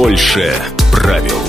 Больше правил.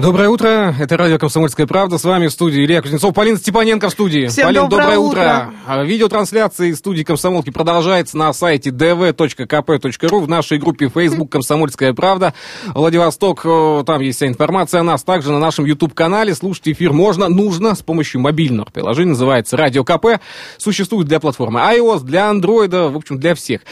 Доброе утро, это радио «Комсомольская правда». С вами в студии Илья Кузнецов, Полина Степаненко в студии. Всем Полин, доброе, доброе утро. утро. А, Видеотрансляция из студии «Комсомолки» продолжается на сайте dv.kp.ru в нашей группе Facebook «Комсомольская правда». Владивосток, там есть вся информация о нас. Также на нашем YouTube-канале слушать эфир можно, нужно с помощью мобильного приложения. Называется «Радио КП». Существует для платформы iOS, для Android, в общем, для всех.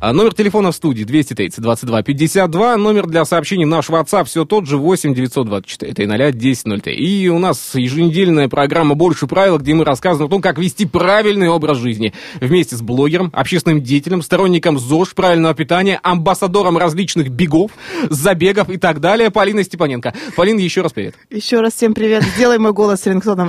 А, Номер телефона в студии 230 22 52. Номер для сообщений в наш WhatsApp все тот же 8 924 300 10 И у нас еженедельная программа «Больше правил», где мы рассказываем о том, как вести правильный образ жизни. Вместе с блогером, общественным деятелем, сторонником ЗОЖ, правильного питания, амбассадором различных бегов, забегов и так далее, Полина Степаненко. Полина, еще раз привет. Еще раз всем привет. Сделай мой голос рингтоном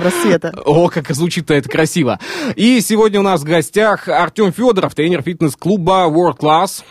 рассвета. О, как звучит-то это красиво. И сегодня у нас в гостях Артем Федоров, тренер фитнес-клуба World Class.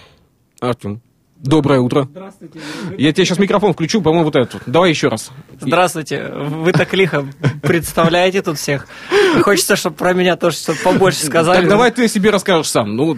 Артем, доброе утро. Здравствуйте. Я тебе сейчас микрофон включу, по-моему, вот этот. Давай еще раз. Здравствуйте. Вы так лихо представляете тут всех. Хочется, чтобы про меня тоже что-то побольше сказали. Так давай ты себе расскажешь сам. Ну,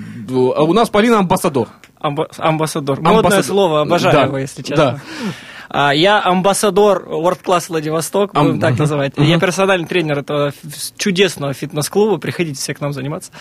а у нас Полина амбассадор. Амба- амбассадор. Модное Амбассадор. слово, обожаю Да, его, если честно. да. А, Я амбассадор World Class Владивосток, Ам- будем так называть. Я персональный тренер этого чудесного фитнес-клуба. Приходите все к нам заниматься.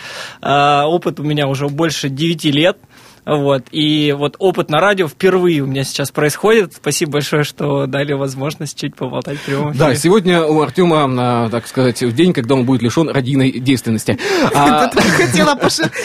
А, Опыт у меня уже больше 9 лет. Вот. И вот опыт на радио впервые у меня сейчас происходит. Спасибо большое, что дали возможность чуть поболтать в прямом Да, сегодня у Артема, а, так сказать, день, когда он будет лишен радийной действенности. А, Ты хотела,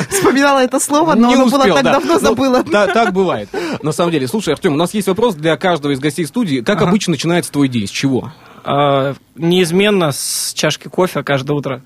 вспоминала это слово, но Не оно было так да. давно Ну, забыла. Да, так бывает. На самом деле. Слушай, Артем, у нас есть вопрос для каждого из гостей студии. Как обычно начинается твой день? С чего? А, неизменно с чашки кофе каждое утро.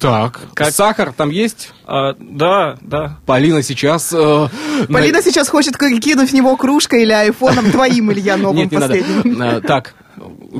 Так. Как- Сахар там есть? А, да, да. Полина сейчас... э, Полина сейчас хочет кинуть в него кружкой или айфоном твоим, Илья, на- новым Нет, не надо. последним. Э, Так.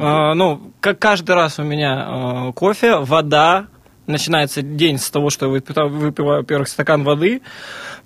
А, ну, как каждый раз у меня а, кофе, вода. Начинается день с того, что я выпита- выпиваю, во-первых, стакан воды.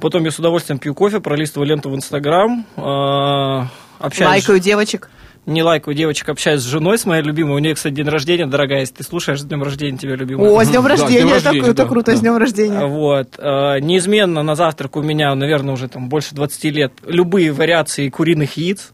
Потом я с удовольствием пью кофе, пролистываю ленту в Инстаграм. а, общаюсь... Лайкаю девочек. Не лайкаю девочек, общаюсь с женой, с моей любимой. У нее, кстати, день рождения, дорогая. Если ты слушаешь, с днем рождения тебя, любимая. О, с днем Да, рождения, это рождения, это да, круто, да. с днем рождения. Вот. Неизменно на завтрак у меня, наверное, уже там больше 20 лет любые вариации куриных яиц.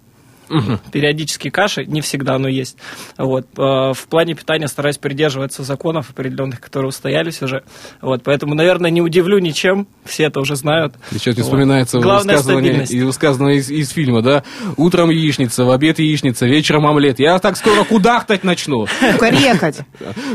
Периодически каши, не всегда оно есть. Вот. А, В плане питания стараюсь придерживаться законов определенных, которые устоялись уже. Вот. Поэтому, наверное, не удивлю ничем. Все это уже знают. Сейчас мне Вот. вспоминается Главное высказывание, стабильность. и высказывание из, из фильма, да? Утром яичница, в обед яичница, вечером омлет. Я так скоро кудахтать начну. Кукарекать.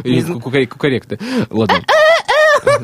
И кукаре- кукаректы. Ладно.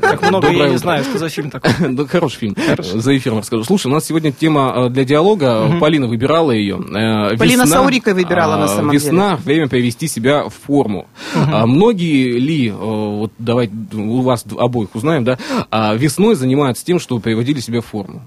Так много Доброе я не знаю, что за фильм такой. Да, хороший фильм. За эфиром расскажу. Слушай, у нас сегодня тема э, для диалога. Полина выбирала ее. Э, Полина Саурика выбирала на а, самом Весна, время привести себя в форму. А Многие ли, э, вот давайте у вас обоих узнаем, да, а, весной занимаются тем, что приводили себя в форму.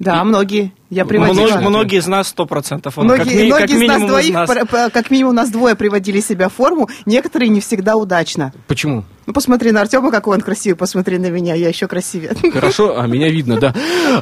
Да, многие. Я приводила. Многие, многие из нас сто процентов. Многие, как, ми- многие как из нас двоих, из нас. как минимум, у нас двое приводили себя в форму, некоторые не всегда удачно. Почему? Ну, посмотри на Артема, какой он красивый, посмотри на меня, я еще красивее. Хорошо, а меня видно, да.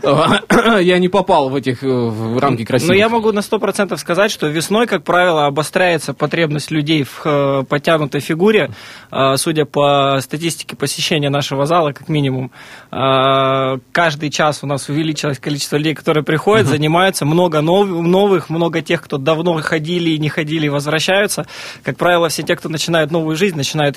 Я не попал в этих э, в рамки красивых. Но я могу на сто процентов сказать, что весной, как правило, обостряется потребность людей в э, подтянутой фигуре. Э, Судя по статистике посещения нашего зала, как минимум, э, каждый час у нас увеличилось количество людей, которые приходят, занимаются. Много нов- новых, много тех, кто давно ходили и не ходили, возвращаются. Как правило, все те, кто начинают новую жизнь, начинают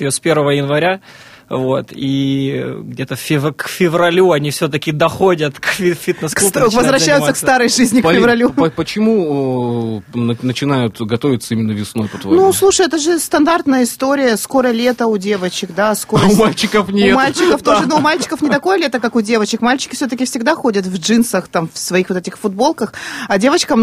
ее с 1 января. Вот, и где-то фев- к февралю они все-таки доходят к фи- К фитнес-клубу. Возвращаются к старой жизни, к Полин, февралю. по- почему на- начинают готовиться именно весной, по-твоему? Ну, слушай, это же стандартная история. Скоро лето у девочек, да, скоро... А у мальчиков нет. У мальчиков Да. тоже, но у мальчиков не такое лето, как у девочек. Мальчики все-таки всегда ходят в джинсах, там, в своих вот этих футболках, а девочкам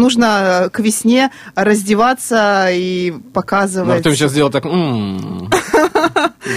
нужно э, к весне раздеваться и Ну, показывать. Артем сейчас сделал так... «М-м-м».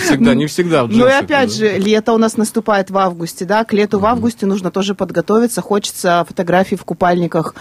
Всегда, не всегда. в Ну и опять да. же, лето у нас наступает в августе, да, к лету в августе нужно тоже подготовиться, хочется фотографии в купальниках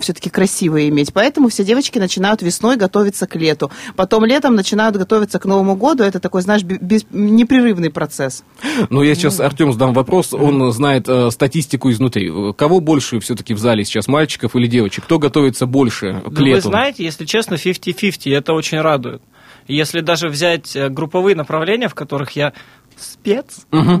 все-таки красивые иметь, поэтому все девочки начинают весной готовиться к лету, потом летом начинают готовиться к Новому году, это такой, знаешь, бе- без- непрерывный процесс. Ну, я сейчас Артем задам вопрос. Он знает э, статистику изнутри. Кого больше все-таки в зале сейчас, мальчиков или девочек? Кто готовится больше к Ну, вы лету? знаете, если честно, 50-50, и это очень радует. Если даже взять э, групповые направления, в которых я спец, Мгм.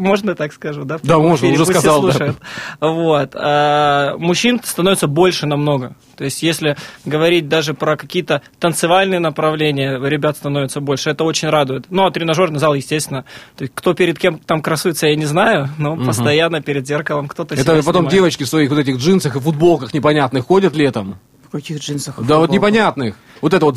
можно так скажу, да? Да, можно, уже сказал, да. слушают. Вот. А, Мужчин становится больше намного. То есть, если говорить даже про какие-то танцевальные направления, ребят становится больше. Это очень радует. Ну, а тренажерный зал, естественно. То есть, кто перед кем там красуется, я не знаю, но постоянно перед зеркалом кто-то Это потом снимает. девочки в своих вот этих джинсах и футболках непонятных ходят летом. Каких джинсах? Да вот непонятных. Вот это вот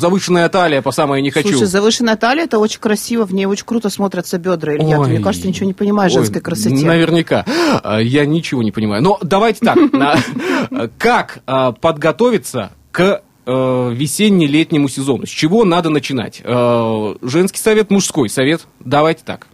завышенная талия по самое не хочу. Слушай, завышенная талия, это очень красиво, в ней очень круто смотрятся бедра. Илья, ты, Ой. мне кажется, ничего не понимаешь Ой, женской красоте. Наверняка. А, Я ничего не понимаю. Но давайте так. Как а, подготовиться к э, весенне-летнему сезону? С чего надо начинать? Э, Женский совет, мужской совет? Давайте так.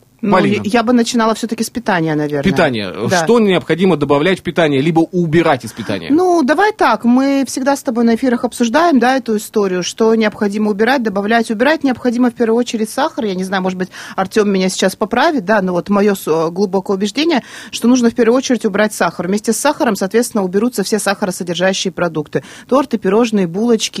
Ну, Полина. я, бы начинала все-таки с питания, наверное. Питание. Да. Что необходимо добавлять в питание, либо убирать из питания? Ну, давай так, мы всегда с тобой на эфирах обсуждаем, да, эту историю, что необходимо убирать, добавлять. Убирать необходимо в первую очередь сахар. Я не знаю, может быть, Артем меня сейчас поправит, да, но вот мое с- глубокое убеждение, что нужно в первую очередь убрать сахар. Вместе с сахаром, соответственно, уберутся все сахаросодержащие продукты. Торты, пирожные, булочки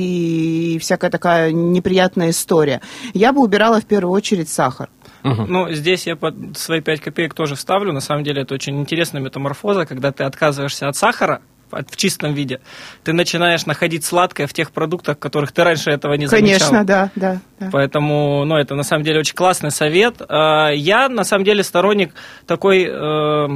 и всякая такая неприятная история. Я бы убирала в первую очередь сахар. Ну, здесь я под свои 5 копеек тоже вставлю. На самом деле это очень интересная метаморфоза, когда ты отказываешься от сахара в чистом виде, ты начинаешь находить сладкое в тех продуктах, которых ты раньше этого не замечал. Конечно, да, да. да. Поэтому, ну, это на самом деле очень классный совет. А, Я, на самом деле, сторонник такой э,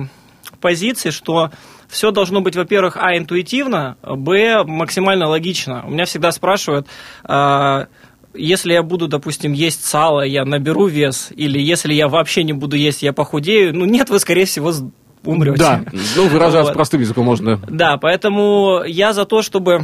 позиции, что все должно быть, во-первых, а, интуитивно, б, максимально логично. У меня всегда спрашивают, а, если я буду, допустим, есть сало, я наберу вес, или если я вообще не буду есть, я похудею. Ну, нет, вы, скорее всего, умрете. Да, ну, выражаться Вот. простым языком можно. Да, поэтому я за то, чтобы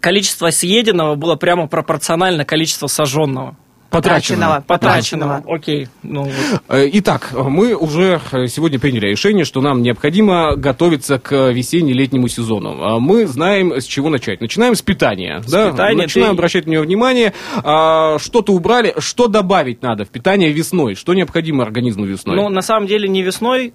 количество съеденного было прямо пропорционально количеству сожженного. Потраченного. Потраченного. Окей. Ну, вот. Э, Итак, мы уже сегодня приняли решение, что нам необходимо готовиться к весенне-летнему сезону. А Мы знаем, с чего начать. Начинаем с питания. да? питания. Начинаем Ты- обращать на него внимание. А, Что-то убрали, что добавить надо в питание весной? Что необходимо организму весной? Ну, на самом деле не весной,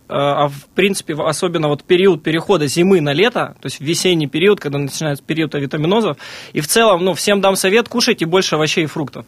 а в принципе, особенно вот период перехода зимы на лето, то есть весенний период, когда начинается период авитаминозов. И в целом, ну, всем дам совет, кушайте больше овощей и фруктов.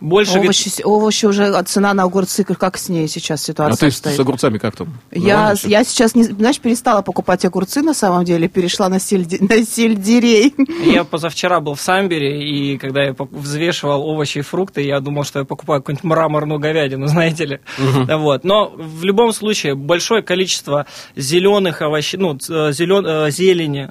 Больше Овощи, овощи уже, а цена на огурцы, как с ней сейчас а ситуация ты с, стоит? с огурцами как там? Я, Нормально я сейчас, не, знаешь, перестала покупать огурцы, на самом деле, перешла на, сельди- на сельдерей. Я позавчера был в Самбере, и когда я взвешивал овощи и фрукты, я думал, что я покупаю какую-нибудь мраморную говядину, знаете ли. Вот. Но в любом случае большое количество зеленых овощей, ну, ц- зелен, э, зелени,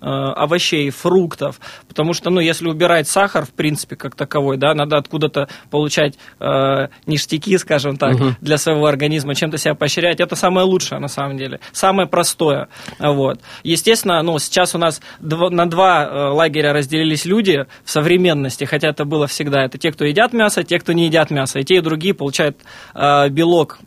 э, овощей, фруктов, потому что, ну, если убирать сахар, в принципе, как таковой, да, надо откуда-то получать э, ништяки, скажем так, для своего организма, чем-то себя поощрять. Это самое лучшее, на самом деле. Самое простое. Вот. Естественно, ну, сейчас у нас дво- на два э, лагеря разделились люди в современности, хотя это было всегда. Это те, кто едят мясо, те, кто не едят мясо. И те, и другие получают э, белок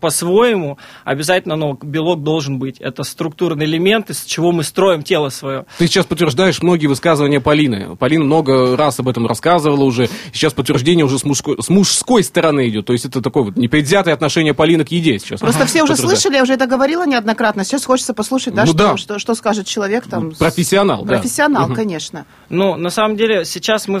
по-своему. Обязательно, ну, белок должен быть. Это структурный элемент, из чего мы строим тело свое. Ты сейчас подтверждаешь многие высказывания Полины. Полина много раз об этом рассказывала уже. Сейчас подтверждение уже с мужской, с мужской стороны идет. То есть это такое вот непредвзятое отношение Полины к еде сейчас. Просто все уже слышали, я уже это говорила неоднократно. Сейчас хочется послушать, да, Ну что, да. Что, что скажет человек там. с- Профессионал, да. Профессионал, Мгм. конечно. Ну, на самом деле, сейчас мы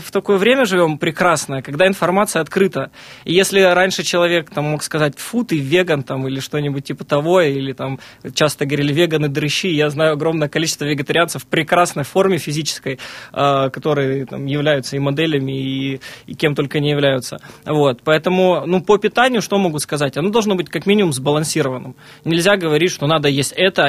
в такое время живем прекрасное, когда информация открыта. И если раньше человек там мог сказать, фу, ты веган там, или что-нибудь типа того, или там часто говорили веганы дрыщи, я знаю огромное количество вегетарианцев в прекрасной форме физической, э, которые там, являются и моделями, и, и кем только не являются. Вот. Поэтому, ну, по питанию что могу сказать? Оно должно быть как минимум сбалансированным. Нельзя говорить, что надо есть это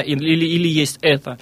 или, или есть это.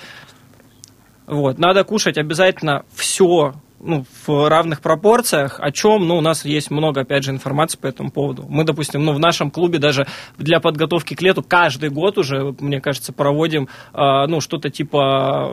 Вот. Надо кушать обязательно все ну, в равных пропорциях, о чем, ну, у нас есть много, опять же, информации по этому поводу. Мы, допустим, ну, в нашем клубе даже для подготовки к лету каждый год уже, мне кажется, проводим, э, ну, что-то типа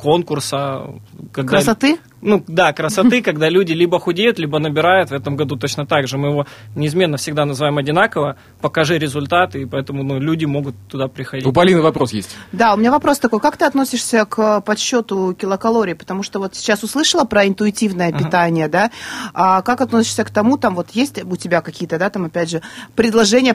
конкурса. Когда, Красоты? Ну, да, красоты, когда люди либо худеют, либо набирают. В этом году точно так же. Мы его неизменно всегда называем одинаково. Покажи результаты, и поэтому, ну, люди могут туда приходить. У Полины вопрос есть. Да, у меня вопрос такой. Как ты относишься к подсчету килокалорий? Потому что вот сейчас услышала про интуитивное питание, да? А как относишься к тому, там вот есть у тебя какие-то, да, там опять же, предложения,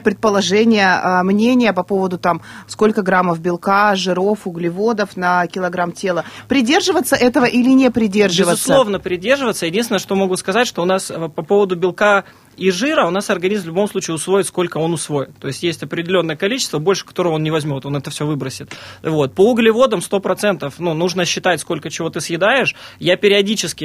предположения, а, мнения по поводу там сколько граммов белка, жиров, углеводов на килограмм тела? Придерживаться этого или не придерживаться? Безусловно, придерживаться. Единственное, что могу сказать, что у нас э, по поводу белка и жира у нас организм в любом случае усвоит, сколько он усвоит. То есть есть определенное количество, больше которого он не возьмет, он это все выбросит. Вот. По углеводам 100%, ну, нужно считать, сколько чего ты съедаешь. Я периодически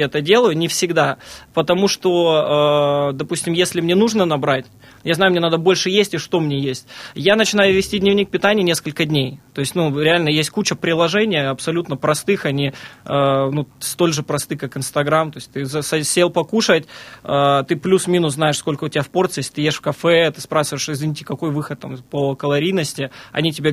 это делаю, не всегда, потому что, э, допустим, если мне нужно набрать, я знаю, мне надо больше есть и что мне есть. Я начинаю вести дневник питания несколько дней. То есть, ну, реально есть куча приложений абсолютно простых, они э, ну, столь же просты, как Инстаграм. То есть ты сел покушать, э, ты плюс-минус знаешь, сколько у тебя в порции, если ты ешь в кафе, ты спрашиваешь, извините, какой выход там по калорийности, они тебе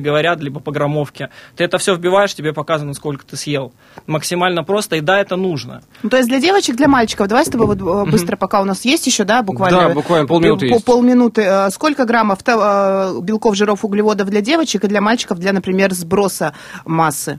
говорят, либо по граммовке. Ты это все вбиваешь, тебе показано, сколько ты съел. Максимально просто, и да, это нужно. Ну, то есть для девочек, для мальчиков, давай с тобой вот э, быстро, пока у нас есть еще, да, буквально? Да, буквально полминуты есть. Полминуты минуты. Э, сколько граммов э, белков, жиров, углеводов для девочек и для мальчиков для, например, сброса массы?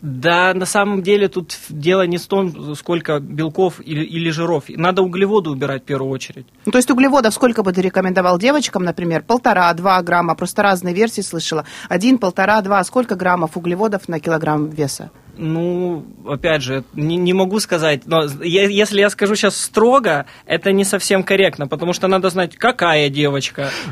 Да, на самом деле тут дело не в том, сколько белков или, или жиров. Надо углеводы убирать в первую очередь. Ну, то есть углеводов сколько бы ты рекомендовал девочкам, например? Полтора-два грамма. Просто разные версии слышала. Один, полтора, два. Сколько граммов углеводов на килограмм веса? Ну, опять же, не, не могу сказать, но я, если я скажу сейчас строго, это не совсем корректно, потому что надо знать, какая девочка.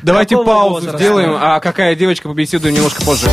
Давайте паузу возраста. сделаем, а какая девочка побеседуем немножко позже.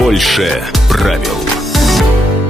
Больше правил.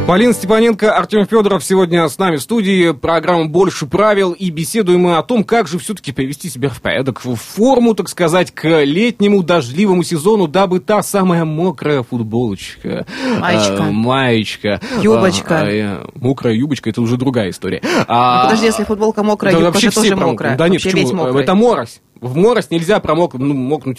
Полина Степаненко, Артем Федоров сегодня с нами в студии. Программа «Больше правил» и беседуем мы о том, как же все-таки привести себя в порядок, в форму, так сказать, к летнему дождливому сезону, дабы та самая мокрая футболочка, маечка, э, маечка юбочка. Э, э, мокрая юбочка, это уже другая история. А, ну, подожди, если футболка мокрая, да, юбка вообще тоже мокрая. Да нет, почему? Это морось. В морось нельзя промокнуть, ну, мокнуть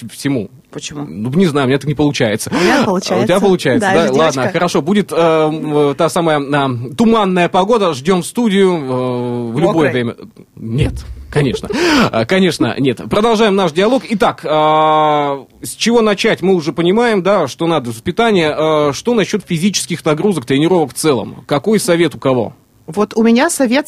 всему. Почему? Ну, не знаю, у меня так не получается. У меня получается. У тебя получается, да? да? Ладно, хорошо. Будет э, та самая э, туманная погода. Ждем студию э, в любое время. Нет. Конечно, э, конечно, нет. Продолжаем наш диалог. Итак, э, с чего начать? Мы уже понимаем, да, что надо с питания. Э, что насчет физических нагрузок, тренировок в целом? Какой совет у кого? Вот у меня совет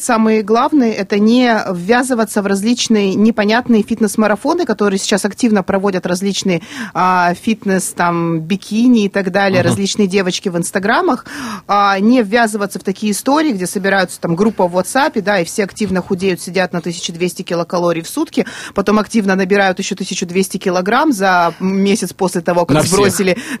самый главный – это не ввязываться в различные непонятные фитнес-марафоны, которые сейчас активно проводят различные а, фитнес, там, бикини и так далее, uh-huh. различные девочки в инстаграмах, а, не ввязываться в такие истории, где собираются там группа в WhatsApp, да, и все активно худеют, сидят на 1200 килокалорий в сутки, потом активно набирают еще 1200 килограмм за месяц после того, как на сбросили всех.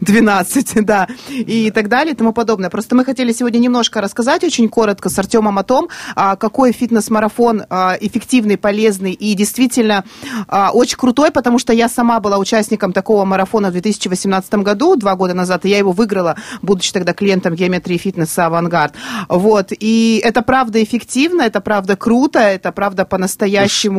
12, да, и так далее и тому подобное. Просто мы хотели сегодня немножко рассказать очень коротко с Артемом о том, а, какой фитнес-марафон а, эффективный, полезный и действительно а, очень крутой, потому что я сама была участником такого марафона в 2018 году, два года назад, и я его выиграла, будучи тогда клиентом геометрии фитнеса «Авангард». Вот, и это правда эффективно, это правда круто, это правда по-настоящему...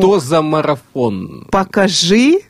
Что за марафон? Покажи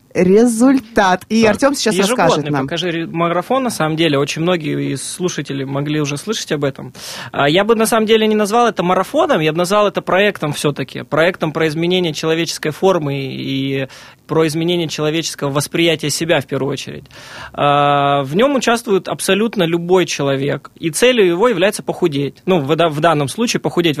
результат. И так. Артем сейчас расскажет нам. покажи марафон, на самом деле, очень многие из слушателей могли уже слышать об этом. А, я бы на самом деле не назвал это марафоном, я бы назвал это проектом все-таки, проектом про изменение человеческой формы и про изменение человеческого восприятия себя в первую очередь. А, в нем участвует абсолютно любой человек, и целью его является похудеть. Ну, в, в данном случае похудеть в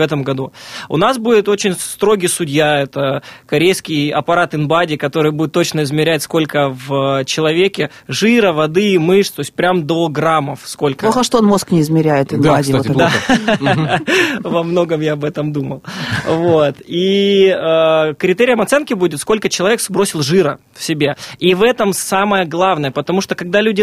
этом году. У нас будет очень строгий судья, это корейский аппарат InBody, который будет точно измерять, сколько в человеке жира, воды, мышц, то есть прям до граммов сколько. Плохо, что он мозг не измеряет. Да, кстати, вот да. Во многом я об этом думал. Вот. И э, критерием оценки будет, сколько человек сбросил жира в себе. И в этом самое главное, потому что когда люди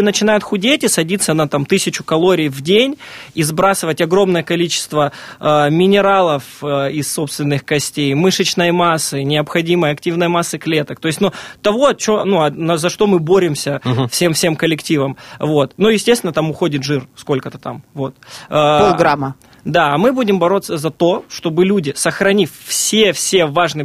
начинают худеть и садиться на там тысячу калорий в день и сбрасывать огромное количество э, минералов э, из собственных костей, мышечной массы, необходимой активной массы клеток, то есть ну, того, чё, ну, а, за что мы боремся всем-всем коллективом. Вот. Ну, естественно, там уходит жир сколько-то там. Вот. Э, Полграмма. Да, а мы будем бороться за то, чтобы люди, сохранив все-все важные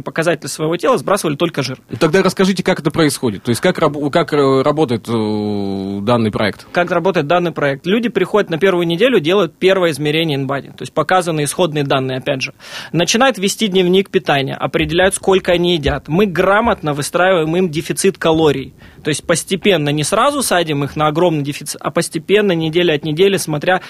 показатели своего тела, сбрасывали только жир. Тогда расскажите, как это происходит. То есть как, как э, работает э, данный проект? Как работает данный проект? Люди приходят на первую неделю, делают первое измерение InBody, то есть показаны исходные данные, опять же. Начинают вести дневник питания, определяют, сколько они едят. Мы грамотно выстраиваем им дефицит калорий. То есть постепенно, не сразу садим их на огромный дефицит, а постепенно, неделя от недели, смотря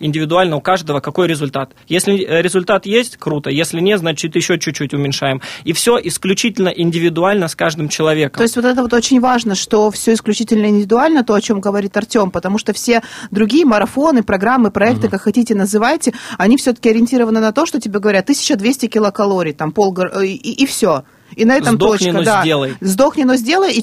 индивидуально у каждого, какой результат результат. Если э, результат есть, круто. Если нет, значит еще чуть-чуть уменьшаем. И все исключительно индивидуально с каждым человеком. То есть вот это вот очень важно, что все исключительно индивидуально, то, о чем говорит Артем, потому что все другие марафоны, программы, проекты, угу. как хотите называйте, они все-таки ориентированы на то, что тебе говорят 1200 килокалорий, там пол и, и, и все. И на этом Сдохни, точка, но да. Сделай. Сдохни, но сделай. И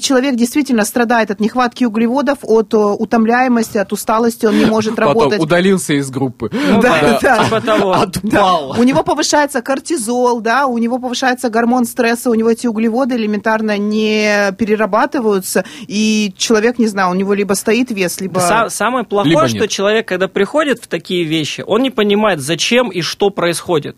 человек действительно страдает от нехватки углеводов, от э, утомляемости, от усталости, он не может работать. Потом удалился из группы. Ну, да, да. Типа того. Отпал. Да. У него повышается кортизол, да, у него повышается гормон стресса, у него эти углеводы элементарно не перерабатываются, и человек, не знаю, у него либо стоит вес, либо... Са- самое плохое, что человек, когда приходит в такие вещи, он не понимает, зачем и что происходит.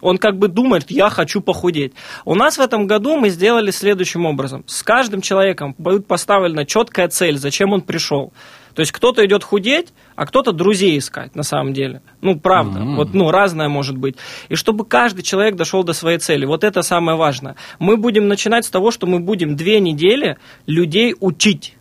Он как бы думает, я хочу похудеть. У нас в этом году мы сделали следующим образом. С каждым человеком будет поставлена четкая цель, зачем он пришел. То есть кто-то идет худеть, а кто-то друзей искать, на самом деле. Ну, правда. Mm-hmm. Вот, ну, разное может быть. И чтобы каждый человек дошел до своей цели. Вот это самое важное. Мы будем начинать с того, что мы будем две недели людей учить.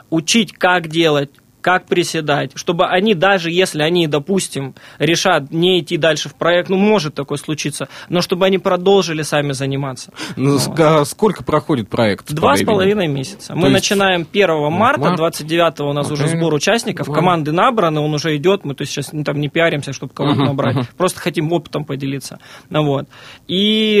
Учить, как делать, как приседать, чтобы они, даже если они, допустим, решат не идти дальше в проект, ну, может такое случиться, но чтобы они продолжили сами заниматься. Ну, вот. сколько проходит проект? Два с половиной месяца. Мы есть... начинаем 1 марта, 29 у нас okay. уже сбор участников, okay. команды набраны, он уже идет, мы то есть, сейчас ну, там не пиаримся, чтобы кого-то uh-huh, набрать, uh-huh. просто хотим опытом поделиться. Ну, вот. И,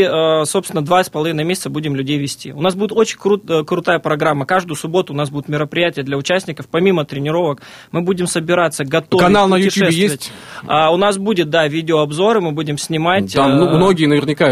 э, собственно, два с половиной месяца будем людей вести. У нас будет очень крут, э, крутая программа. Каждую субботу у нас будут мероприятия для участников, помимо тренировок, тренировок. Мы будем собираться, готовить, Канал на YouTube есть? А, у нас будет, да, видеообзоры, мы будем снимать. Там ну, э, многие наверняка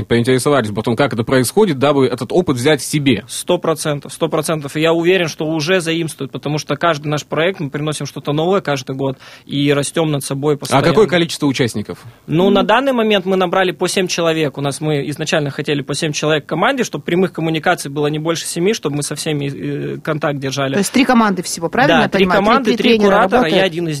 поинтересовались потом, как это происходит, дабы этот опыт взять себе. Сто процентов, сто процентов. И я уверен, что уже заимствуют, потому что каждый наш проект, мы приносим что-то новое каждый год и растем над собой постоянно. А какое количество участников? Ну, mm-hmm. на данный момент мы набрали по 7 человек. У нас мы изначально хотели по 7 человек в команде, чтобы прямых коммуникаций было не больше 7, чтобы мы со всеми э, контакт держали. То есть три команды всего, правильно? Да, три команды, три, три куратора, работает. я один из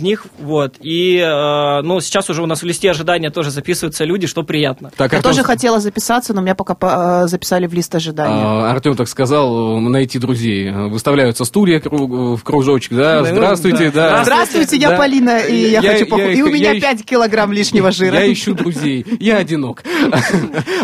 них. Вот. И э, ну, сейчас уже у нас в листе ожидания тоже записываются люди, что приятно. Так, я Артем... тоже хотела записаться, но меня пока э, записали в лист ожидания. А, Артем так сказал, найти друзей. Выставляются студия в кружочек, да? Здравствуйте, да. Здравствуйте, я Полина, и я, хочу похудеть. И у меня 5 килограмм лишнего жира. Я ищу друзей, я одинок.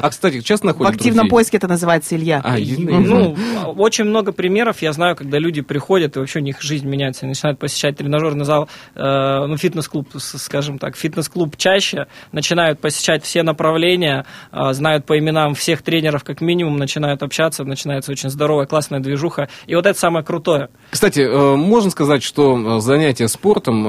А, кстати, часто находят В активном поиске это называется Илья. А, ну, очень много примеров я знаю, когда люди приходят, и вообще у них жизнь меняется, и начинают посещать тренажерный зал, э, ну, фитнес-клуб, скажем так, фитнес-клуб чаще, начинают посещать все направления, э, знают по именам всех тренеров как минимум, начинают общаться, начинается очень здоровая, классная движуха. И вот это самое крутое. Кстати, э, можно сказать, что занятие спортом –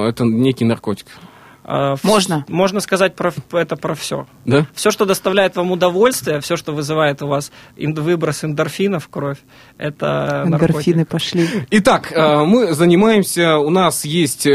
это некий наркотик? А, можно. Можно сказать про это про все. Да? Все, что доставляет вам удовольствие, все, что вызывает у вас выброс эндорфинов в кровь, это Эндорфины наркотик. пошли. Итак, э, мы занимаемся, у нас есть э,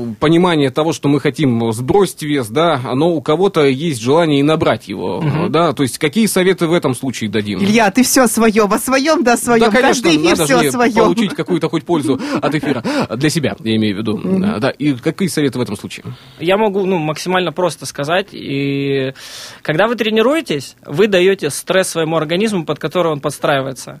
понимание того, что мы хотим сбросить вес, да, но у кого-то есть желание и набрать его, угу. да, то есть какие советы в этом случае дадим? Илья, ты все о своем, о своем, да, о своем. Да, конечно, Каждый эфир все о своем. получить какую-то хоть пользу от эфира. Для себя, я имею в виду. Да, и какие советы в этом случае? Я могу ну, максимально просто сказать. И когда вы тренируетесь, вы даете стресс своему организму, под который он подстраивается.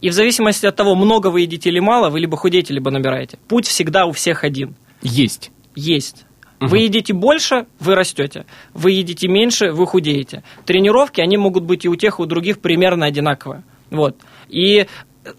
И в зависимости от того, много вы едите или мало, вы либо худеете, либо набираете. Путь всегда у всех один. Есть. Есть. Вы едите больше, вы растете. Вы едите меньше, вы худеете. Тренировки, они могут быть и у тех, и у других примерно одинаковые. Вот. И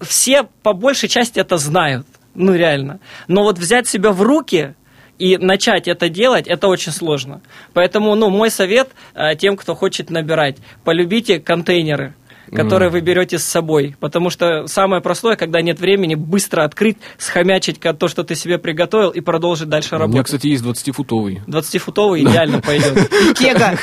все по большей части это знают. Ну, реально. Но вот взять себя в руки и начать это делать, это очень сложно. Поэтому, ну, мой совет э, тем, кто хочет набирать, полюбите контейнеры которые mm. вы берете с собой. Потому что самое простое, когда нет времени, быстро открыть, схомячить то, что ты себе приготовил, и продолжить дальше работать. У меня, кстати, есть 20-футовый. 20-футовый идеально пойдет. Кега.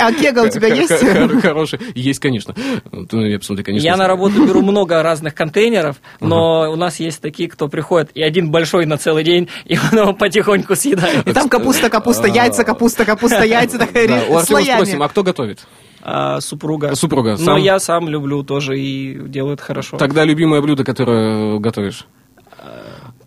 А кега у тебя есть? Хороший. Есть, конечно. Ну, я посмотрю, конечно. Я на работу беру много разных контейнеров, но у нас есть такие, кто приходит, и один большой на целый день, и он его потихоньку съедает. И там капуста, капуста, яйца, капуста, капуста, яйца, такая слоями. спросим, а кто готовит? А, супруга. Супруга. Сам? Но я сам люблю тоже и делают хорошо. Тогда любимое блюдо, которое готовишь?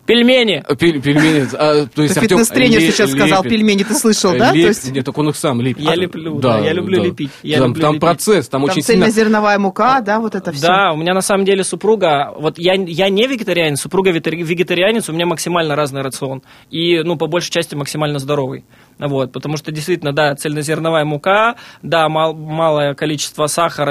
Пельмени. Пель, пельмени. А, то есть фитнес-тренер сейчас лепит. сказал пельмени, ты слышал, да? Леп... То есть... Нет, так он их сам лепит. Я а, леплю, да, да я люблю да. лепить. Я там люблю там лепить. процесс, там, там очень сильно... цельнозерновая мука, да, вот это все. Да, у меня на самом деле супруга, вот я, я не вегетарианец, супруга вегетарианец, у меня максимально разный рацион. И, ну, по большей части максимально здоровый. Вот, потому что действительно, да, цельнозерновая мука, да, мал, малое количество сахара,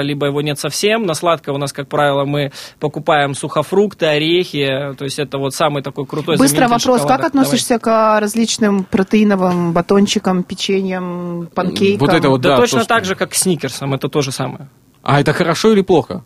либо его нет совсем. На сладкое у нас, как правило, мы покупаем сухофрукты, орехи, то есть это вот самый такой крутой Быстро вопрос, шоколада. как относишься Давай. к различным протеиновым батончикам, печеньям, панкейкам? Вот это вот, да, да точно то, так же, как к сникерсам, это то же самое. А это хорошо или плохо?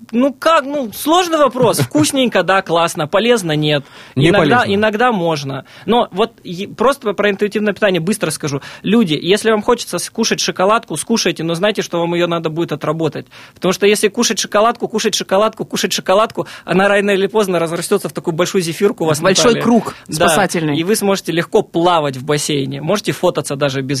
Ну как, ну сложный вопрос. Вкусненько, да, классно, полезно, нет. Не иногда, полезно. иногда можно. Но вот просто про интуитивное питание быстро скажу. Люди, если вам хочется скушать шоколадку, скушайте, но знайте, что вам ее надо будет отработать. Потому что если кушать шоколадку, кушать шоколадку, кушать шоколадку, она рано или поздно разрастется в такую большую зефирку у вас Большой на круг спасательный. Да, и вы сможете легко плавать в бассейне. Можете фототься даже без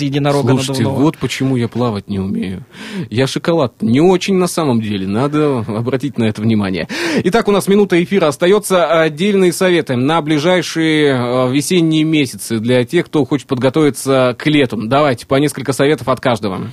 единорога Слушайте, надувного. вот почему я плавать не умею. Я шоколад не очень на самом деле. Надо обратить на это внимание. Итак, у нас минута эфира остается. Отдельные советы на ближайшие э, весенние месяцы для тех, кто хочет подготовиться к лету. Давайте по несколько советов от каждого.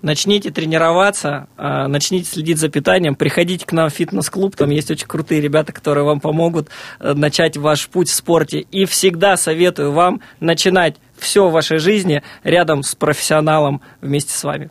Начните тренироваться, а, начните следить за питанием, приходите к нам в фитнес-клуб, там есть очень крутые ребята, которые вам помогут э, начать ваш путь в спорте. И всегда советую вам начинать все в вашей жизни рядом с профессионалом вместе с вами.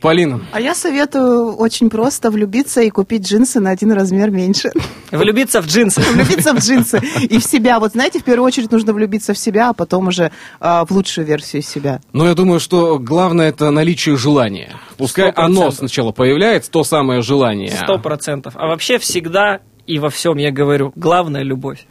Полина. А я советую очень просто влюбиться и купить джинсы на один размер меньше. Влюбиться в джинсы. Влюбиться в джинсы и в себя. Вот знаете, в первую очередь нужно влюбиться в себя, а потом уже э, в лучшую версию себя. Ну, я думаю, что главное это наличие желания. Пускай 100%. оно сначала появляется, то самое желание. Сто процентов. А вообще всегда и во всем я говорю, главное любовь.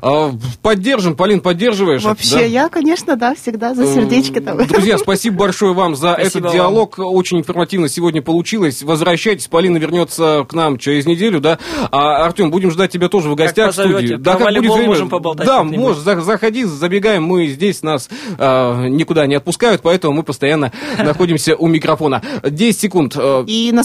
А, Поддержим, Полин, поддерживаешь? Вообще, Да? я, конечно, да, всегда за сердечко там. Друзья, спасибо большое вам за Спасибо этот вам. диалог. Очень информативно сегодня получилось. Возвращайтесь, Полина вернется к нам через неделю, да? А, Артем, будем ждать тебя тоже в гостях в позовете. студии. Про как будет время. можем поболтать Да, можешь, за- заходи, забегаем. Мы здесь, нас а, никуда не отпускают, поэтому мы постоянно находимся у микрофона. 10 секунд. Э, И на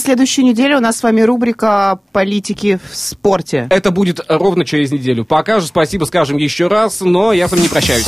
следующей неделе у нас с вами рубрика «Политики в спорте». Это будет ровно через неделю. Пока же спасибо скажем еще раз, но я с вами не прощаюсь.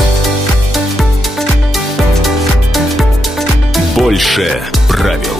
Больше правил.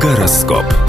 Гороскоп.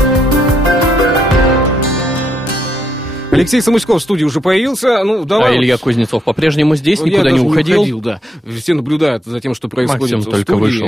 Алексей Самуськов в студии уже появился. Ну, давай. А Илья Кузнецов по-прежнему здесь, Я никуда даже не уходил. да. Все наблюдают за тем, что происходит Максим в только студии. вышел.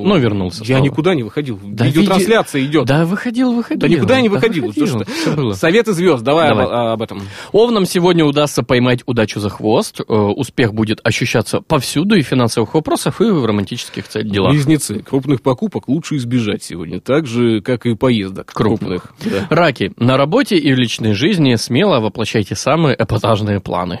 Но вернулся Я снова. никуда не выходил. Да Видеотрансляция идет. Да, выходил, выходил. Да никуда я не Да выходил. выходил, Что было. Советы звезд. Давай, Давай. Об, об этом. Овнам сегодня удастся поймать удачу за хвост. Э, Успех будет ощущаться повсюду и в финансовых вопросах, и в романтических кстати, делах. Близнецы. Крупных покупок лучше избежать сегодня. Так же, как и поездок крупных. Крупных. Да. Раки. На работе и в личной жизни смело воплощайте самые эпатажные планы.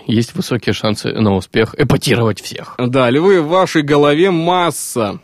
Есть высокие шансы на успех эпатировать всех. Да, львы, в вашей голове масса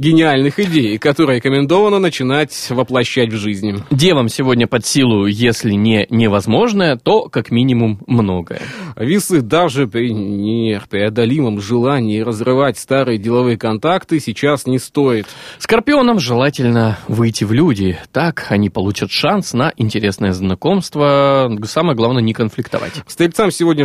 гениальных идей, которые рекомендовано начинать воплощать в жизни. Девам сегодня под силу, если не невозможное, то как минимум многое. Весы даже при непреодолимом желании разрывать старые деловые контакты сейчас не стоит. Скорпионам желательно выйти в люди. Так они получат шанс на интересное знакомство. Самое главное, не конфликтовать. Стрельцам сегодня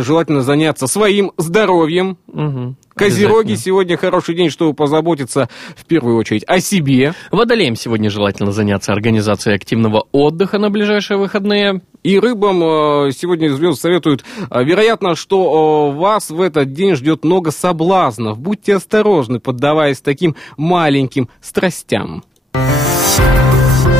желательно заняться своим здоровьем. Мгм. Козероги сегодня хороший день, чтобы позаботиться в первую очередь о себе. Водолеям сегодня желательно заняться организацией активного отдыха на ближайшие выходные. И рыбам э, сегодня звезды советуют, э, вероятно, что э, вас в этот день ждет много соблазнов. Будьте осторожны, поддаваясь таким маленьким страстям.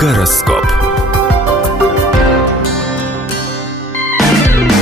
Гороскоп.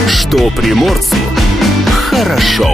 Что приморцу хорошо.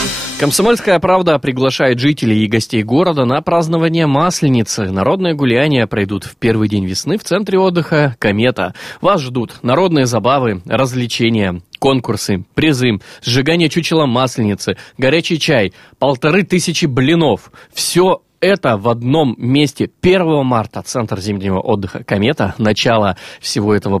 Комсомольская правда приглашает жителей и гостей города на празднование Масленицы. Народные гуляния пройдут в первый день весны в центре отдыха «Комета». Вас ждут народные забавы, развлечения, конкурсы, призы, сжигание чучела Масленицы, горячий чай, полторы тысячи блинов. Все это в одном месте 1 марта, Центр зимнего отдыха «Комета». Начало всего этого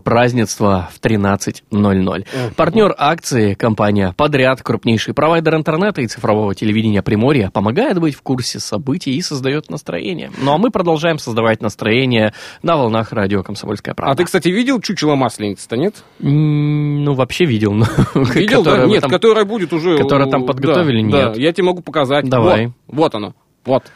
празднества в 13.00. Партнер акции – компания «Подряд», крупнейший провайдер интернета и цифрового телевидения Приморья, помогает быть в курсе событий и создает настроение. Ну а мы продолжаем создавать настроение на волнах радио «Комсомольская правда». А ты, кстати, видел чучело масленицы-то, нет? Ну, вообще видел. Видел, да? Нет, которая будет уже... которое там э, подготовили, нет. Я тебе могу показать. Давай. Вот оно. Вот.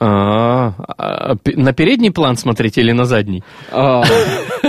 А, а, на передний план смотреть или на задний? А,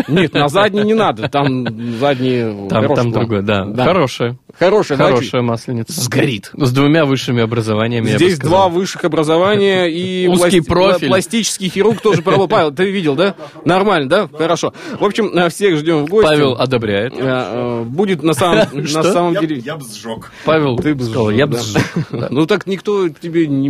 Нет, на задний не надо, там задний Там, там план. другой, да. Да. Хорошая. Хорошая, да, Хорошая масленица. Сгорит. С двумя высшими образованиями, я бы Здесь два высших образования и Узкий профиль. пластический хирург тоже пробовал. Павел, ты видел, да? Нормально, да? Хорошо. В общем, э, всех ждем в гости. Павел одобряет. Э, э, Будет на самом, на самом деле... я бы сжег. Павел Ты бы сказал, сжег, я бы сжег. Ну так никто тебе не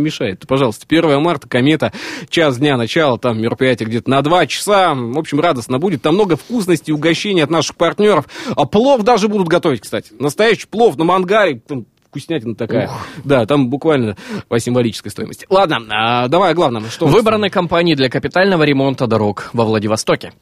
мешает. Пожалуйста, 1 марта, комета, час дня начала, там мероприятие где-то на 2 часа. В общем, радостно будет. Там много вкусностей, угощений от наших партнеров. А плов даже будут готовить, кстати. Настоящий плов на мангаре. Там вкуснятина такая. Да, там буквально по символической стоимости. Ладно, а, давай о главном. Что? Выбраны компании для капитального ремонта дорог во Владивостоке.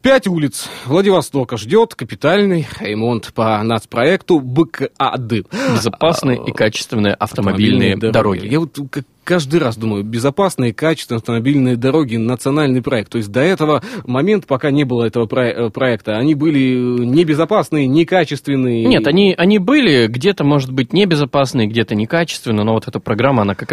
Пять улиц Владивостока ждет капитальный ремонт по нацпроекту БКАД. Безопасные и качественные автомобильные дороги. Я вот как каждый раз думаю, безопасные, качественные автомобильные дороги, национальный проект. То есть до этого момента, пока не было этого про- э, проекта, они были небезопасные, некачественные. Нет, они, они были где-то, может быть, небезопасные, где-то некачественные, но вот эта программа, она как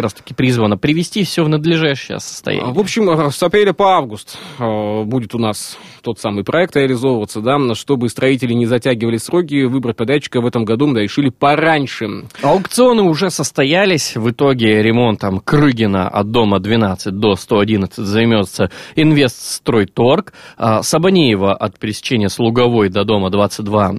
раз-таки призвана привести все в надлежащее состояние. В общем, э, с апреля по август э, будет у нас тот самый проект реализовываться, да, чтобы строители не затягивали сроки, выбрать подрядчика в этом году мы решили пораньше. Аукционы уже состоялись. В итоге ремонтом Крыгина от дома 12 до 111 займется Инвестстройторг. А Сабанеева от пересечения с Луговой до дома 22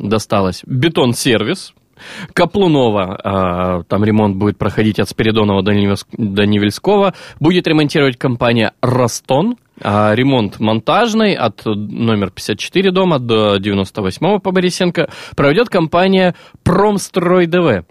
досталось Бетон-сервис. Каплунова, а, там ремонт будет проходить от Спиридонова до Невельского. Будет ремонтировать компания «Ростон». А ремонт монтажный от номер 54 дома до 98 по Борисенко проведет компания «Промстрой ДВ».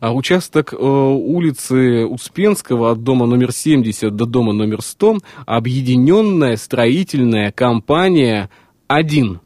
А участок э, улицы Успенского от дома номер 70 до дома номер 100 объединенная строительная компания 1.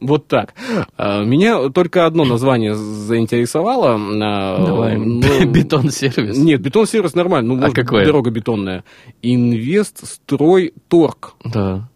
Вот так. А, Меня только одно название заинтересовало. А, Давай. ну, Бетон-сервис. Нет, бетон-сервис нормально. Ну, А может, какое? дорога бетонная. Инвестстройторг. Да.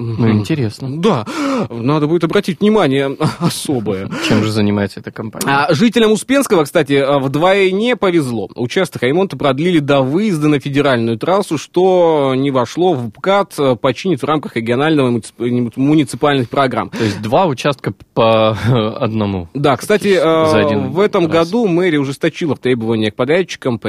Ну, интересно. Да, надо будет обратить внимание особое. Чем же занимается эта компания? А жителям Успенского, кстати, а, вдвойне повезло. Участок ремонта продлили до выезда на федеральную трассу, что не вошло в ПКАТ, а, починит в рамках регионального муници- муниципальных программ. То есть два участка по одному. Да, кстати, один в этом раз. году мэрия ужесточила требования к подрядчикам по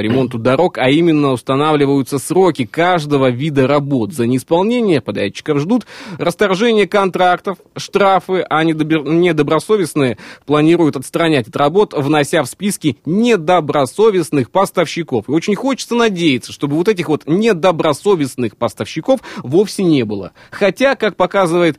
ремонту дорог, а именно устанавливаются сроки каждого вида работ. За неисполнение подрядчиков ждут расторжение контрактов, штрафы, а недобросовестные планируют отстранять от работ, внося в списки недобросовестных поставщиков. И очень хочется надеяться, чтобы вот этих вот недобросовестных поставщиков вовсе не было. Хотя, как показывает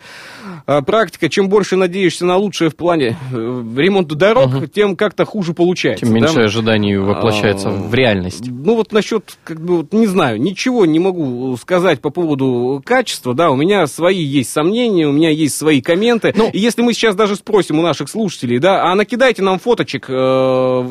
э, практика, чем больше надеешься на лучшее в плане э, ремонта дорог, тем как-то хуже получается. Тем да? меньше ожиданий воплощается А, в реальность. Ну вот насчет, как бы, вот, не знаю, ничего не могу сказать по поводу качества, да, у меня свои есть сомнения, у меня есть свои комменты. Ну- и если мы сейчас даже спросим у наших слушателей, да, а накидайте нам фоточек э,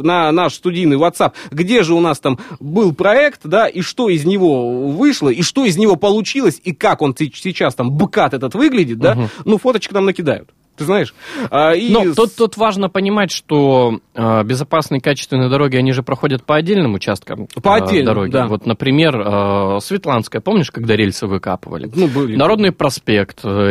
на наш студийный WhatsApp, где же у нас там был проект, да, и что из него вышло, и что из него получилось, и как он се- сейчас там быкат этот выглядит, да, ну фоточек нам накидают. Ты знаешь? А, и Но тут, тут важно понимать, что э, безопасные качественные дороги, они же проходят по отдельным участкам По э, отдельным, дороги. да. Вот, например, э, Светланская, помнишь, когда рельсы выкапывали? Ну, были. Народный проспект э,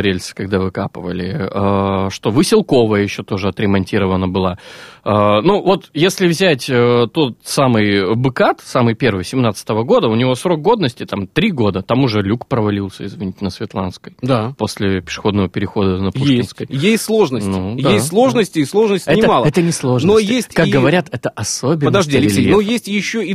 рельсы, когда выкапывали. Э, что, Выселковая еще тоже отремонтирована была. Э, ну, вот если взять э, тот самый БКАТ, самый первый, 17 года, у него срок годности там три года. Там уже люк провалился, извините, на Светланской. Да. После пешеходного перехода на Есть. Пушкинской. Есть сложности. Ну, да, есть сложности, и сложности Это, немало. это не сложно. Но есть как и- говорят, это особенность Подожди, Алексей, рельефа. но есть еще и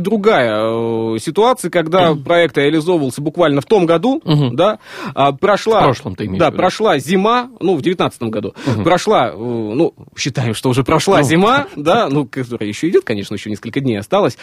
другая э, ситуация, когда проект реализовывался буквально в том году, Мгм. да, а, прошла... В прошлом ты имеешь Да, в виду. прошла зима, ну, в девятнадцатом году, прошла, э, ну, считаем, что уже прошла Ну. зима, да, ну, которая еще идет, конечно, еще несколько дней осталось,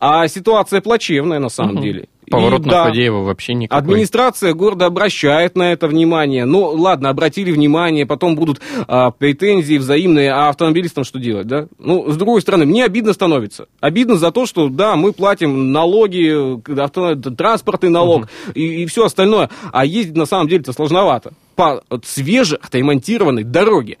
а ситуация плачевная на самом Мгм. деле. Поворот И, на да, Фадеева вообще никакой. Администрация города обращает на это внимание. Ну, ладно, обратили внимание, потом будут а, претензии взаимные, а автомобилистам что делать, да? Ну, с другой стороны, мне обидно становится. Обидно за то, что, да, мы платим налоги, авто- транспортный налог и, все остальное, а ездить на самом деле-то сложновато по свежеотремонтированной дороге.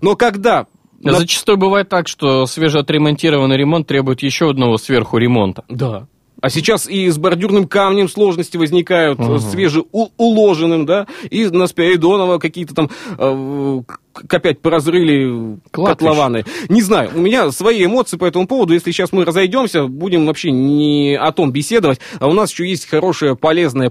Но когда... На- Зачастую бывает так, что свежеотремонтированный ремонт требует еще одного сверху ремонта. Да. А сейчас и с бордюрным камнем сложности возникают, Ага. свежеуложенным, да, и на Спиридонова какие-то там э, опять поразрыли Кладбище. котлованы. Не знаю, у меня свои эмоции по этому поводу. Если сейчас мы разойдемся, будем вообще не о том беседовать, а у нас еще есть хорошая, полезная,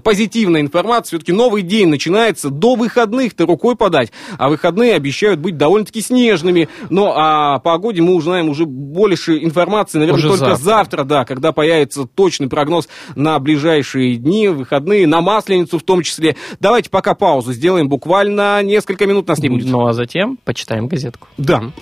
позитивная информация. Все-таки новый день начинается до выходных-то рукой подать, а выходные обещают быть довольно-таки снежными. Но о погоде мы узнаем уже больше информации, наверное, Уже только завтра. завтра, да, когда появится точный прогноз на ближайшие дни, выходные, на Масленицу в том числе. Давайте пока паузу сделаем, буквально несколько минут нас не будет. Ну а затем почитаем газетку. Да. Мне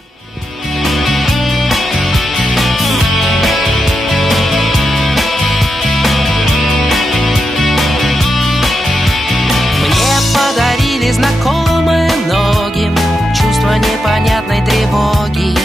подарили знакомые ноги Чувство непонятной тревоги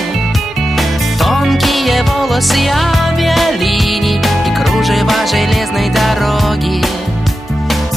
Тонкие волосы авиалиний И кружева железной дороги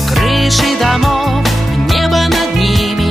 Крыши домов, небо над ними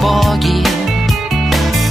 боги.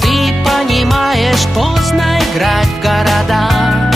Ты понимаешь, поздно играть в города.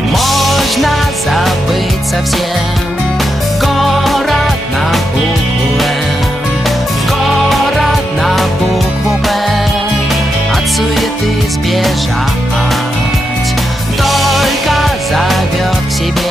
Можно забыть совсем Город на букву М город на букву П От суеты сбежать. Только зовет к себе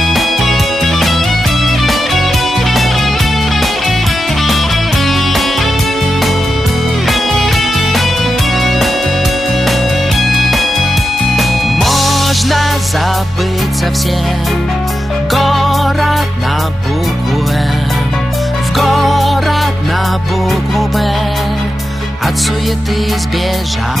От суеты сбежать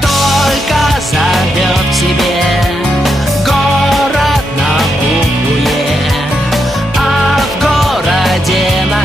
Только зовет к себе Город на букву А в городе на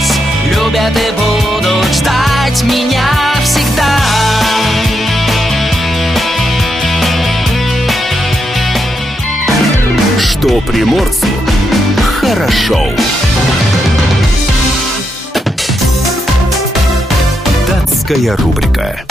С Любят и будут ждать меня всегда. Что приморцу хорошо. Датская рубрика.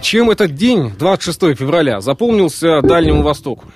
Чем этот день, 26 февраля, запомнился Дальнему Востоку?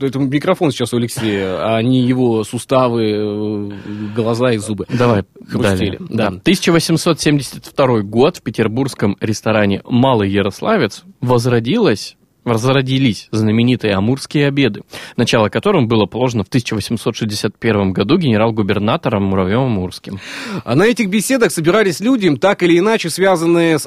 Это микрофон сейчас у Алексея, а не его суставы, э, глаза и зубы. Давай Хрустели, далее. да. 1872 год в петербургском ресторане «Малый Ярославец» возродилась Разродились знаменитые амурские обеды, начало которым было положено в 1861 году генерал-губернатором Муравьевым-Амурским. А на этих беседах собирались люди, так или иначе связанные с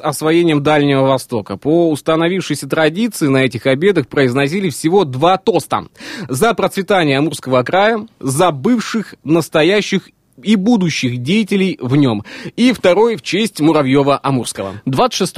освоением Дальнего Востока. По установившейся традиции на этих обедах произносили всего два тоста. За процветание Амурского края, за бывших, настоящих и будущих деятелей в нем. И второй в честь Муравьева-Амурского. 26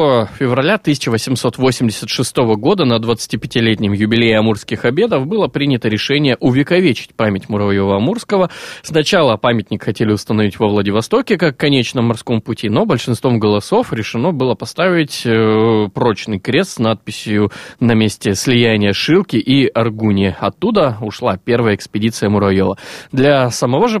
февраля 1886 года на 25-летнем юбилее Амурских обедов было принято решение увековечить память Муравьева-Амурского. Сначала памятник хотели установить во Владивостоке как конечном морском пути, но большинством голосов решено было поставить э, прочный крест с надписью на месте слияния Шилки и Аргуни. Оттуда ушла первая экспедиция Муравьева. Для самого же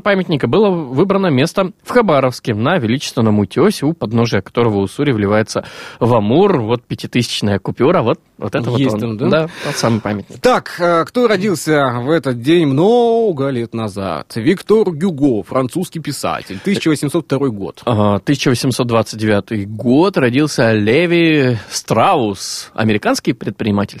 памятника было выбрано место в Хабаровске на величественном утесе, у подножия которого Уссури вливается в Амур. Вот пятитысячная купюра, вот, вот это Есть вот он. он, да? тот самый памятник. Так, э, кто родился в этот день много лет назад? Виктор Гюго, французский писатель, 1802 год. Ага, 1829 год родился Леви Страус, американский предприниматель,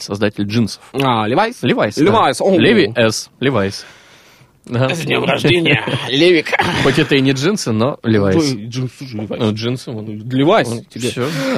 создатель джинсов. А, Levi's? Levi's. да. Levi's. Леви С. Levi's. Да. С днем рождения, Левик. Хоть это и не джинсы, но Levi's. Джинсы же Levi's. Ну, джинсы, вон. Levi's тебе.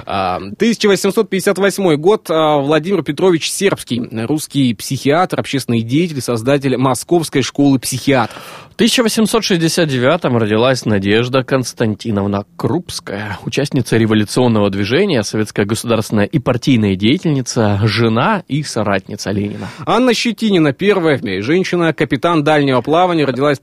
А, 1858 год. а, Владимир Петрович Сербский, русский психиатр, общественный деятель, создатель Московской школы психиатров. В 1869-м родилась Надежда Константиновна Крупская, участница революционного движения, советская государственная и партийная деятельница, жена и соратница Ленина. Анна Щетинина, первая в мире женщина, капитан дальнего плавания, родилась в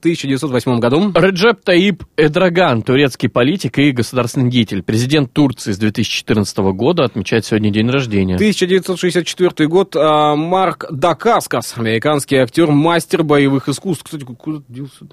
1908 году. Реджеп Таип Эдраган, турецкий политик и государственный деятель, президент Турции с 2014 года, отмечает сегодня день рождения. 1964 год. а, Марк Дакаскас, американский актер, мастер боевых искусств. Кстати, куда делся?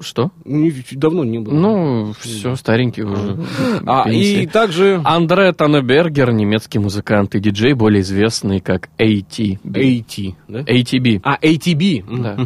Что? Не- давно не было. Ну, все, старенький уже. а, и также Андре Таннебергер, немецкий музыкант и диджей, более известный как ATB. AT, да? ATB. А, ATB. Да.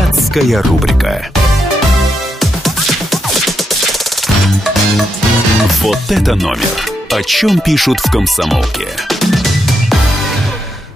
Датская рубрика. Вот это номер. О чем пишут в комсомолке.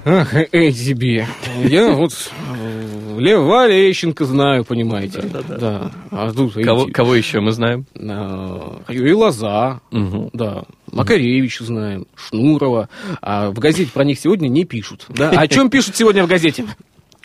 Ах, ATB. Я вот э, Лева Лещенко знаю, понимаете. Да, А тут Кого, кого еще мы знаем? А, Юрий Лоза, Мгм. да, Макаревича знаем, Шнурова. А в газете про них сегодня не пишут. Да? О чем пишут сегодня в газете?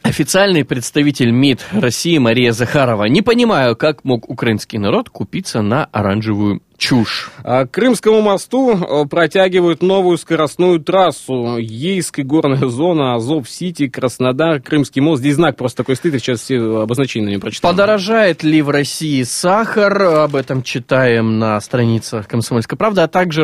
Официальный представитель МИД России Мария Захарова. Не понимаю, как мог украинский народ купиться на оранжевую чушь. А К Крымскому мосту э, протягивают новую скоростную трассу. Ейск и горная зона, Азов-Сити, Краснодар, Крымский мост. Здесь знак просто такой я сейчас все обозначения на нем прочитал. Подорожает ли в России сахар? Об этом читаем на страницах «Комсомольской правды», а также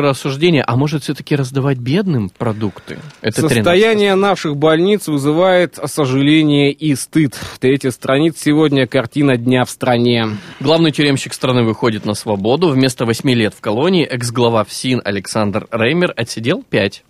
рассуждение, а может все-таки раздавать бедным продукты? Это Состояние наших больниц вызывает сожаление и стыд. Третья страница сегодня картина дня в стране. Главный тюремщик страны выходит на свободу. Вместо 8 лет в колонии экс-глава ФСИН Александр Реймер отсидел 5.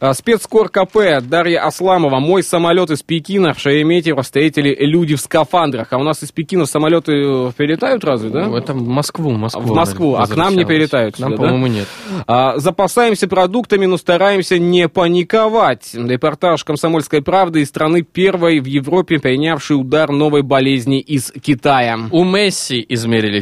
А, Спецкор КП Дарья Асламова. Мой самолет из Пекина в Шереметьево встретили люди в скафандрах. А у нас из Пекина самолеты э, перелетают разве, да? Это в Москву, Москву. В Москву, а к нам не перелетают К нам, сюда, да? по-моему, нет. А, Запасаемся продуктами, но стараемся не паниковать. Репортаж «Комсомольской правды» из страны первой в Европе, принявшей удар новой болезни из Китая. У Месси измерили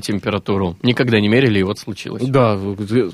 температуру. Никогда не мерили, и вот случилось. Да,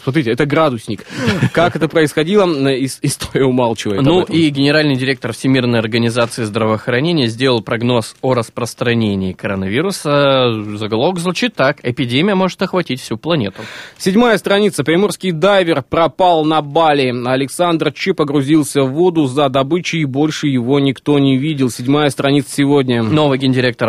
смотрите, это градусник. Как это происходило, ис- история умалчивает. Ну и генеральный директор Всемирной организации здравоохранения сделал прогноз о распространении коронавируса. Заголовок звучит так. Эпидемия может охватить всю планету. Седьмая страница. Приморский дайвер пропал на Бали. Александр Чи погрузился в воду за добычей, и больше его никто не видел. Седьмая страница сегодня. Новый гендиректор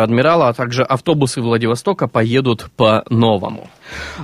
Адмирала, а также автобусы Владивостока поедут по-новому.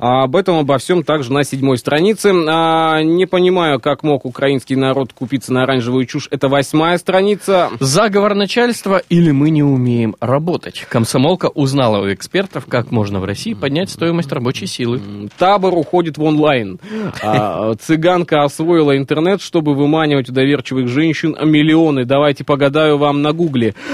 А об этом, обо всем также на седьмой странице. А, не понимаю, как мог украинский народ купиться на оранжевую чушь. Это восьмая страница. Заговор начальства или мы не умеем работать? Комсомолка узнала у экспертов, как можно в России поднять стоимость рабочей силы. Табор уходит в онлайн. А, цыганка освоила интернет, чтобы выманивать у доверчивых женщин миллионы. Давайте погадаю вам на гугле.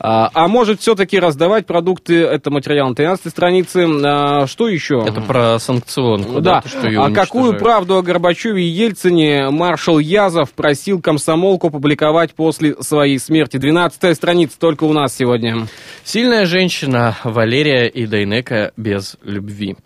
А, а может все-таки раздавать продукты, это материал на 13 странице. А, что еще? Это про санкционку, Да, ее а какую правду о Горбачеве и Ельцине маршал Язов просил комсомолку публиковать после своей смерти? 12 страница только у нас сегодня. Сильная женщина Валерия и Дайнека без любви.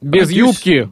Без Надеюсь, юбки.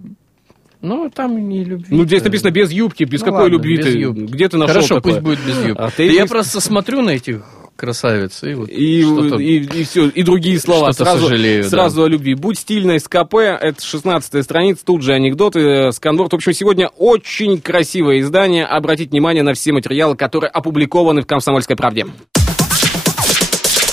Ну, там не любви. Ну, здесь написано без юбки. Без Ну какой ладно, любви без ты? юбки. Где ты нашел Хорошо, такое? пусть будет без юбки. А ты я просто смотрю на этих красавец. И, вот И, и, и все, и другие слова. Сразу, сожалею, да. сразу о любви. Будь стильной, СКП, это 16 страница, тут же анекдоты, сканворд. В общем, сегодня очень красивое издание. Обратите внимание на все материалы, которые опубликованы в «Комсомольской правде».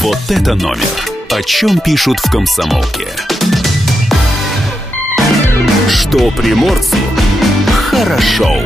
Вот это номер. О чем пишут в комсомолке. Что приморцу хорошо.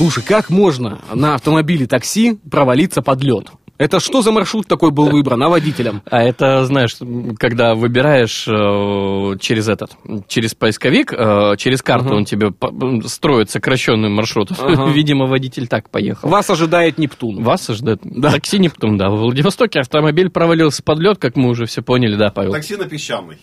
Слушай, как можно на автомобиле такси провалиться под лед? Это что за маршрут такой был выбран, а водителям? А это, знаешь, когда выбираешь э, через этот, через поисковик, э, через карту он тебе по- строит сокращенный маршрут. Видимо, водитель так поехал. Вас ожидает Нептун. Вас ожидает такси Нептун, да. В Владивостоке автомобиль провалился под лед, как мы уже все поняли, да, Павел? Такси на песчаный.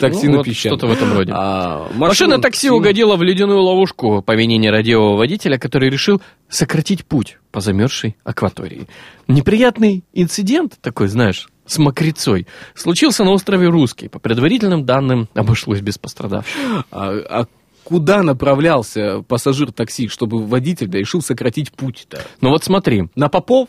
Такси Ну, на вот песчаном. Что-то в этом роде. А, Машина такси угодила в ледяную ловушку по вине нерадивого водителя, который решил сократить путь по замерзшей акватории. Неприятный инцидент такой, знаешь, с мокрецой, случился на острове Русский. По предварительным данным, обошлось без пострадавших. А, а куда направлялся пассажир такси, чтобы водитель да, решил сократить путь-то? Но вот смотри, На Попов?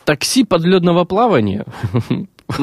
такси подледного плавания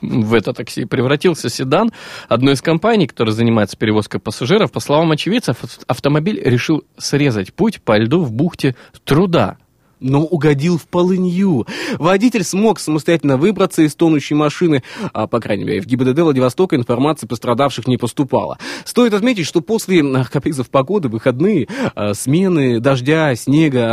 в это такси превратился седан одной из компаний, которая занимается перевозкой пассажиров. По словам очевидцев, автомобиль решил срезать путь по льду в бухте Труда. Но угодил в полынью. Водитель смог самостоятельно выбраться из тонущей машины, а, по крайней мере, в ГИБДД Владивостока информации пострадавших не поступало. Стоит отметить, что после а, капризов погоды, выходные, а, смены, дождя, снега,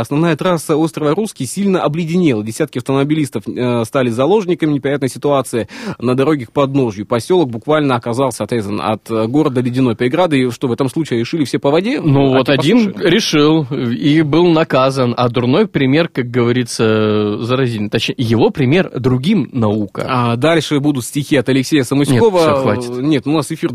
основная трасса острова Русский сильно обледенела. Десятки автомобилистов э, стали заложниками неприятной ситуации на дороге к подножью. Поселок буквально оказался отрезан от города ледяной преградой, и что в этом случае решили все по воде? Ну А вот один послушай. решил и был наказан, а дурной пример, как говорится, заразительный. Точнее, его пример другим наука. А дальше будут стихи от Алексея Самуськова. Нет, всё, хватит. Нет, у нас эфир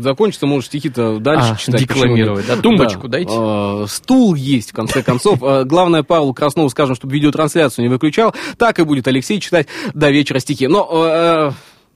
закончится, можешь стихи-то дальше А, читать. декламировать, да? Тумбочку дайте. А, стул есть, в конце концов. А, Главное, Павлу Краснову скажем, чтобы видеотрансляцию не выключал. Так и будет Алексей читать до вечера стихи. Но...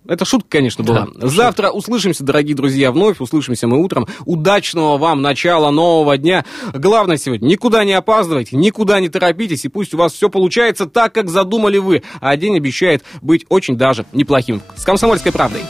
это шутка, конечно, была. Завтра услышимся, дорогие друзья, вновь услышимся мы утром. Удачного вам начала нового дня. Главное сегодня, никуда не опаздывайте, никуда не торопитесь, и пусть у вас все получается так, как задумали вы. А день обещает быть очень даже неплохим. С «Комсомольской правдой».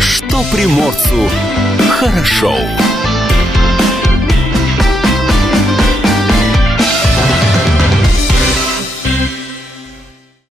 Что приморцу хорошо.